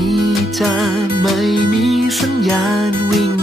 นี้จะไม่มีสัญญาณวิ่ง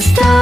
stop.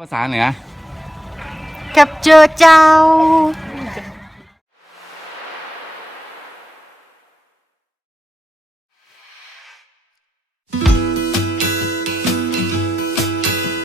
ภาษาเหนือ แคปเจอร์เจ้า